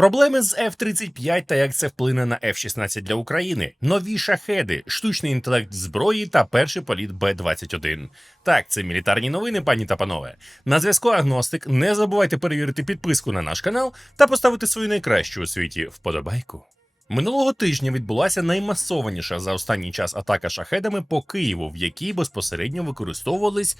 Проблеми з F-35 та як це вплине на F-16 для України, нові шахеди, штучний інтелект зброї та перший політ Б-21. Так, це мілітарні новини, пані та панове. На зв'язку Агностик. Не забувайте перевірити підписку на наш канал та поставити свою найкращу у світі вподобайку. Минулого тижня відбулася наймасованіша за останній час атака шахедами по Києву, в якій безпосередньо використовувались,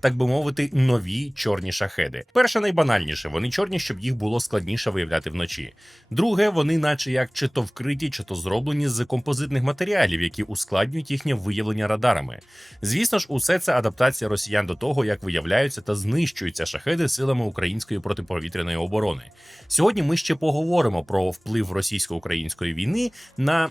так би мовити, нові чорні шахеди. Перше найбанальніше, вони чорні, щоб їх було складніше виявляти вночі. Друге, вони, наче як чи то вкриті, чи то зроблені з композитних матеріалів, які ускладнюють їхнє виявлення радарами. Звісно ж, усе це адаптація росіян до того, як виявляються та знищуються шахеди силами української протиповітряної оборони. Сьогодні ми ще поговоримо про вплив російсько-української війни на,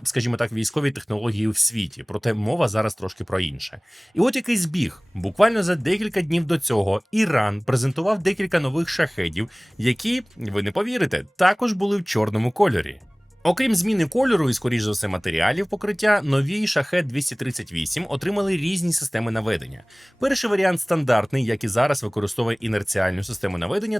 скажімо так, військові технології в світі. Проте мова зараз трошки про інше. І от який збіг. Буквально за декілька днів до цього Іран презентував декілька нових шахедів, які, ви не повірите, також були в чорному кольорі. Окрім зміни кольору і, скоріш за все, матеріалів покриття, нові шахет 238 отримали різні системи наведення. Перший варіант стандартний, як і зараз використовує інерціальну систему наведення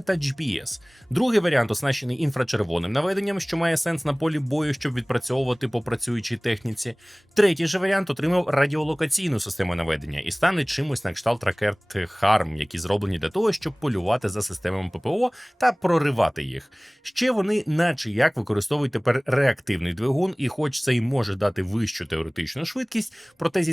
та GPS. Другий варіант оснащений інфрачервоним наведенням, що має сенс на полі бою, щоб відпрацьовувати по працюючій техніці. Третій же варіант отримав радіолокаційну систему наведення і стане чимось на кшталт ракет HARM, які зроблені для того, щоб полювати за системами ППО та проривати їх. Ще вони, наче як, використовують тепер реактивний двигун, і хоч це й може дати вищу теоретичну швидкість, проте зі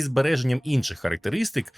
збереженням інших характеристик.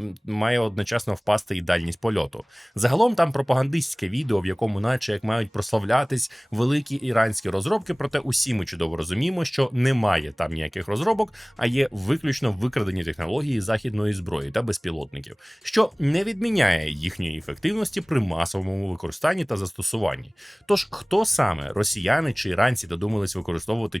Має одночасно впасти і дальність польоту. Загалом там пропагандистське відео, в якому, наче як мають прославлятись великі іранські розробки, проте усі ми чудово розуміємо, що немає там ніяких розробок, а є виключно викрадені технології західної зброї та безпілотників, що не відміняє їхньої ефективності при масовому використанні та застосуванні. Тож хто саме росіяни чи іранці додумались використовувати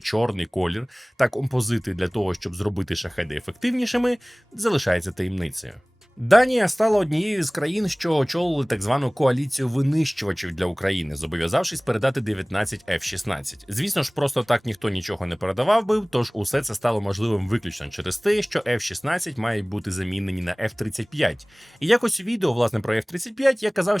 чорний колір та композити для того, щоб зробити шахеди ефективнішими, залишається таємницею. Данія стала однією з країн, що очолили так звану коаліцію винищувачів для України, зобов'язавшись передати 19 F-16. Звісно ж, просто так ніхто нічого не передавав би, тож усе це стало можливим виключно через те, що F-16 мають бути замінені на F-35. І якось у відео, власне, про F-35 я казав,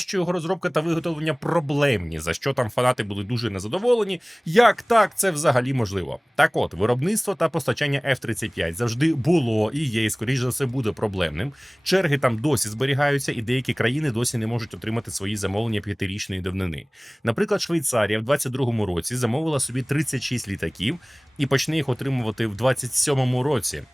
що його розробка та виготовлення проблемні, за що там фанати були дуже незадоволені. Як так це взагалі можливо? Так от, виробництво та постачання F-35 завжди було і є, і скоріш за все буде проблемним. Черги там досі зберігаються, і деякі країни досі не можуть отримати свої замовлення п'ятирічної давнини. Наприклад, Швейцарія в 22-му році замовила собі 36 літаків і почне їх отримувати в 27-му році,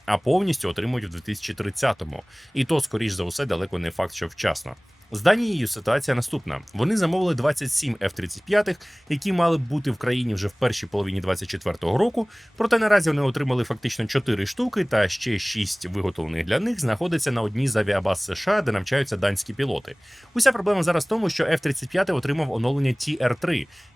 а повністю отримують в 2030-му. І то, скоріш за все, далеко не факт, що вчасно. З Данією ситуація наступна: вони замовили 27 F-35, які мали б бути в країні вже в першій половині 24-го року. Проте наразі вони отримали фактично 4 штуки, та ще 6 виготовлених для них знаходяться на одній з авіабаз США, де навчаються данські пілоти. Уся проблема зараз в тому, що F-35 отримав оновлення TR-3,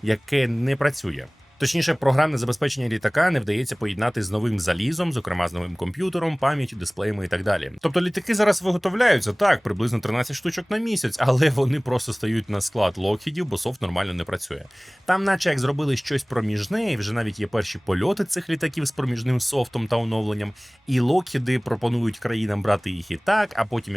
яке не працює. Точніше, програмне забезпечення літака не вдається поєднати з новим залізом, зокрема з новим комп'ютером, пам'яттю, дисплеями і так далі. Тобто літаки зараз виготовляються так, приблизно 13 штучок на місяць, але вони просто стають на склад локхідів, бо софт нормально не працює. Там, наче як зробили щось проміжне, і вже навіть є перші польоти цих літаків з проміжним софтом та оновленням. І локхіди пропонують країнам брати їх і так, а потім,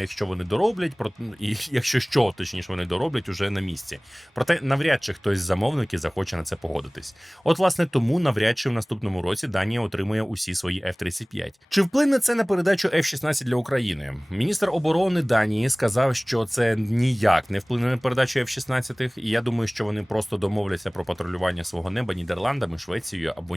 якщо вони дороблять, і якщо що, точніше вони дороблять уже на місці. Проте навряд чи хтось з замовників захоче на це погодитись. От, власне, тому навряд чи в наступному році Данія отримує усі свої F-35. Чи вплине це на передачу F-16 для України? Міністр оборони Данії сказав, що це ніяк не вплине на передачу F-16, і я думаю, що вони просто домовляться про патрулювання свого неба Нідерландами, Швецією або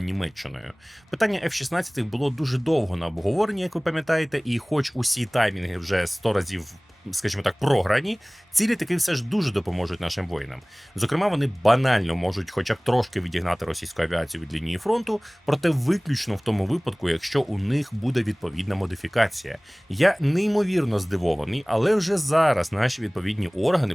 Німеччиною. Питання F-16 було дуже довго на обговоренні, як ви пам'ятаєте, і хоч усі таймінги вже 100 разів скажімо так, програні, ці літаки все ж дуже допоможуть нашим воїнам. Зокрема, вони банально можуть, хоча б трошки відігнати російську авіацію від лінії фронту, проте виключно в тому випадку, якщо у них буде відповідна модифікація. Я неймовірно здивований, але вже зараз наші відповідні органи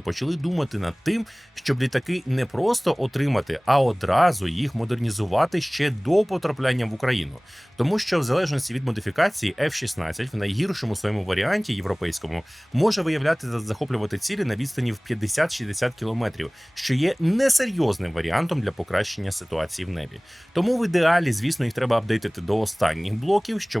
почали думати над тим, щоб літаки не просто отримати, а одразу їх модернізувати ще до потрапляння в Україну. Тому що в залежності від модифікації F-16 в найгіршому своєму варіанті європейському може виявляти та захоплювати цілі на відстані в 50-60 кілометрів, що є несерйозним варіантом для покращення ситуації в небі. Тому в ідеалі, звісно, їх треба апдейтити до останніх блоків, що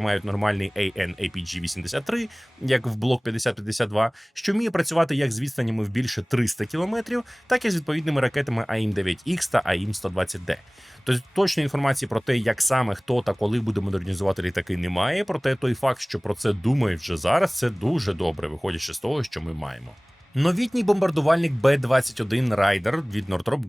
мають нормальний AN-APG-83, як в блок 5052, що вміє працювати як з відстанями в більше 300 кілометрів, так і з відповідними ракетами AIM-9X та AIM-120D. Тобто точної інформації про те, як саме хто та коли буде модернізувати літаки, немає. Проте той факт, що про це думають вже зараз, це дуже добре, виходячи з того, що ми маємо. Новітній бомбардувальник Б-21 Райдер від Northrop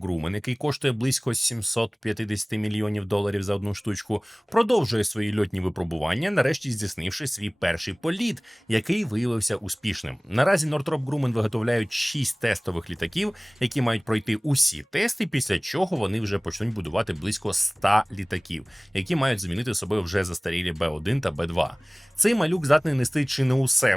Grumman, який коштує близько 750 мільйонів доларів за одну штучку, продовжує свої льотні випробування, нарешті здійснивши свій перший політ, який виявився успішним. Наразі Northrop Grumman виготовляють 6 тестових літаків, які мають пройти усі тести, після чого вони вже почнуть будувати близько 100 літаків, які мають замінити собою вже застарілі Б-1 та Б-2. Цей малюк здатний нести чи не усе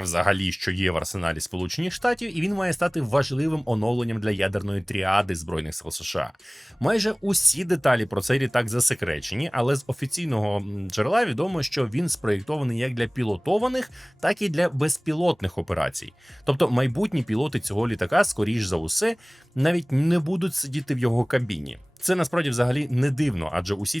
взагалі, що є в арсеналі Сполучених Штатів, і він має стати важливим оновленням для ядерної тріади збройних сил США. Майже усі деталі про цей літак засекречені, але з офіційного джерела відомо, що він спроєктований як для пілотованих, так і для безпілотних операцій. Тобто майбутні пілоти цього літака, скоріш за усе, навіть не будуть сидіти в його кабіні. Це насправді взагалі не дивно, адже усі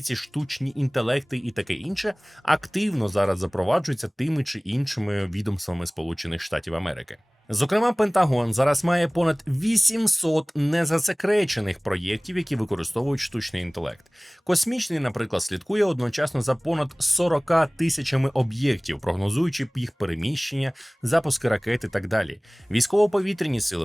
ці штучні інтелекти і таке інше активно зараз запроваджуються тими чи іншими відомствами Сполучених Штатів Америки. Зокрема, Пентагон зараз має понад 800 незасекречених проєктів, які використовують штучний інтелект. Космічний, наприклад, слідкує одночасно за понад 40 тисячами об'єктів, прогнозуючи їх переміщення, запуски ракет і так далі. Військово-повітряні сили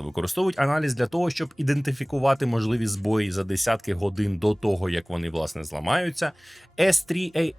використовують аналіз для того, щоб ідентифікувати можливі збої за десятки годин до того, як вони власне зламаються. S3A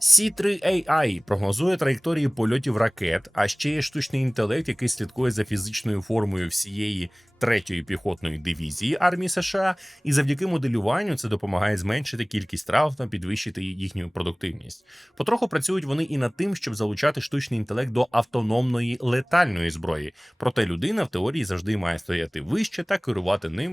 C3AI прогнозує траєкторії польотів ракет, а ще є штучний інтелект, який слідкує за фізичною формою всієї третьої піхотної дивізії армії США, і завдяки моделюванню це допомагає зменшити кількість травм та підвищити їхню продуктивність. Потроху працюють вони і над тим, щоб залучати штучний інтелект до автономної летальної зброї. Проте людина в теорії завжди має стояти вище та керувати ним,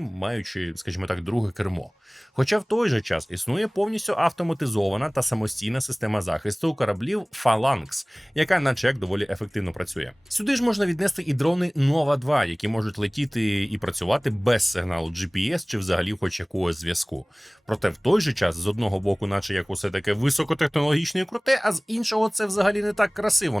маючи, скажімо так, друге кермо. Хоча в той же час існує повністю автоматизована та самостійна система захисту кораблів Phalanx, яка, наче як доволі ефективно працює. Сюди ж можна віднести і дрони Nova 2, які можуть летіти і працювати без сигналу GPS чи взагалі хоч якогось зв'язку. Проте в той же час, з одного боку, наче як усе таке високотехнологічне і круте, а з іншого це взагалі не так красиво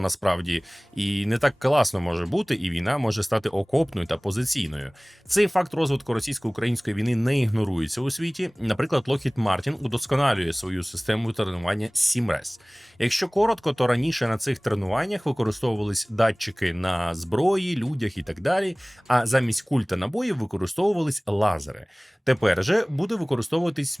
насправді і не так класно може бути, і війна може стати окопною та позиційною. Цей факт розвитку російсько-української війни не ігнорується у світі. Наприклад, Lockheed Martin удосконалює свою систему тренування Сімрес. Якщо коротко, то раніше на цих тренуваннях використовувались датчики на зброї, людях і так далі. А замість куль та набоїв використовувались лазери. Тепер же буде використовуватись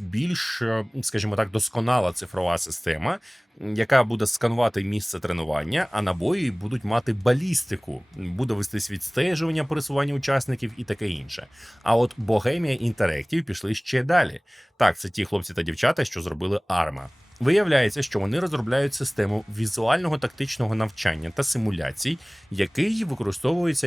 більш, е, скажімо так, досконала цифрова система, яка буде сканувати місце тренування, а набої будуть мати балістику, буде вестись відстежування пересування учасників і таке інше. А от Bohemia Interactive пішли ще далі. Так, це ті хлопці та дівчата, що зробили Арма. Виявляється, що вони розробляють систему візуального тактичного навчання та симуляцій, який використовується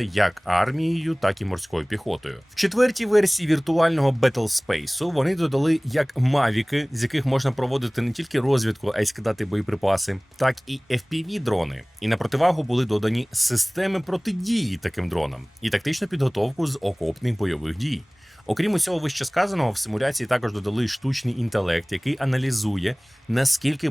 як армією, так і морською піхотою. В четвертій версії віртуального Battle Space вони додали як мавіки, з яких можна проводити не тільки розвідку, а й скидати боєприпаси, так і fpv дрони. І на противагу були додані системи протидії таким дронам і тактичну підготовку з окопних бойових дій. Окрім усього вище сказаного, в симуляції також додали штучний інтелект, який аналізує, наскільки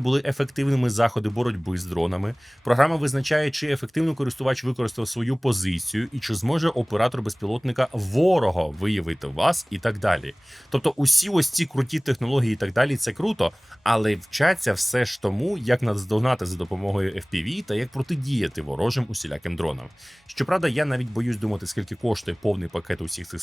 були ефективними заходи боротьби з дронами. Програма визначає, чи ефективно користувач використав свою позицію і чи зможе оператор безпілотника ворога виявити вас і так далі. Тобто, усі ось ці круті технології і так далі, це круто, але вчаться все ж тому, як наздогнати за допомогою FPV та як протидіяти ворожим усіляким дронам. Щоправда, я навіть боюсь думати, скільки коштує повний пакет усіх цих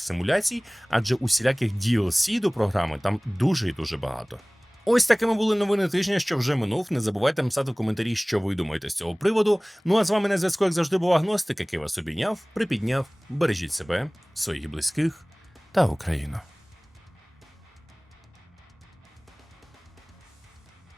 симуляцій, адже усіляких DLC до програми там дуже і дуже багато. Ось такими були новини тижня, що вже минув. Не забувайте писати в коментарі, що ви думаєте з цього приводу. Ну а з вами на зв'язку, як завжди, був агностик, який вас обійняв, припідняв. Бережіть себе, своїх близьких та Україну.